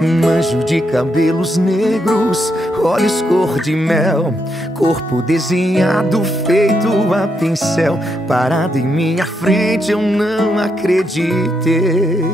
Um anjo de cabelos negros, olhos cor de mel, corpo desenhado feito a pincel. Parado em minha frente, eu não acreditei.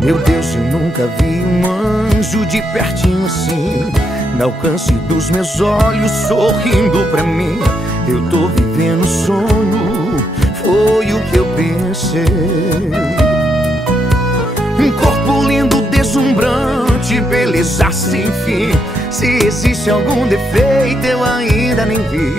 Meu Deus, eu nunca vi um anjo de pertinho assim, no alcance dos meus olhos, sorrindo pra mim. Eu tô vivendo sonho, foi o que eu pensei. Beleza sem fim. Se existe algum defeito, eu ainda nem vi.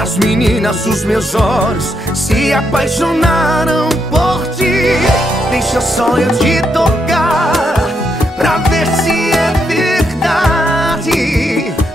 As meninas dos meus olhos se apaixonaram por ti. Deixa só eu te tocar pra ver se é verdade.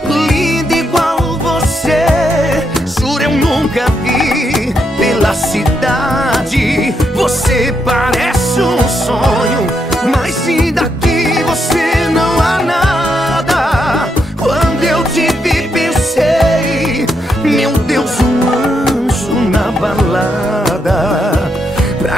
Linda igual você, juro eu nunca vi pela cidade.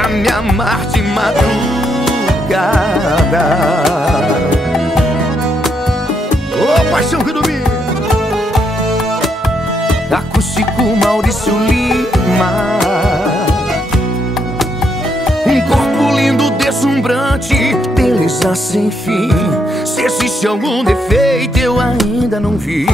Me amar de madrugada Ô oh, paixão que dormi Acústico Maurício Lima um corpo lindo, deslumbrante, beleza sem fim. Se existe algum defeito, eu ainda não vi.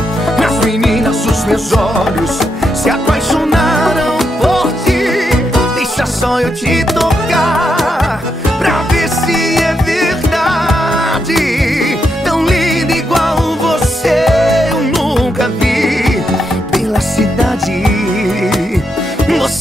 As meninas, os meus olhos se apaixonaram por ti. Deixa só eu te tocar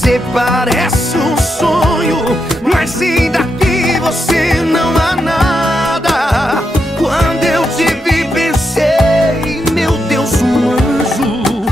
Você parece um sonho mas se daqui você não há nada. Quando eu te vi pensei Meu Deus, um anjo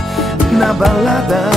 na balada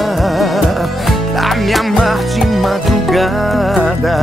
Pra me amar de madrugada.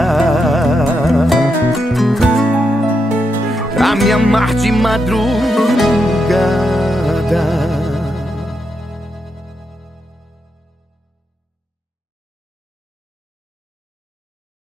Pra me amar de madrugada